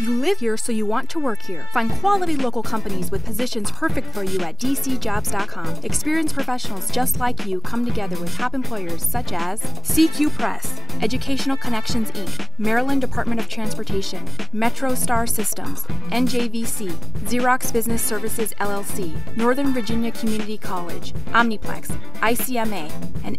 You live here, so you want to work here. Find quality local companies with positions perfect for you at dcjobs.com. Experienced professionals just like you come together with top employers such as CQ Press, Educational Connections Inc., Maryland Department of Transportation, Metro Star Systems, NJVC, Xerox Business Services LLC, Northern Virginia Community College, Omniplex, ICMA, and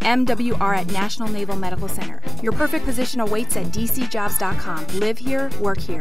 MWR at National Naval Medical Center. Your perfect position awaits at dcjobs.com. Live here, work here.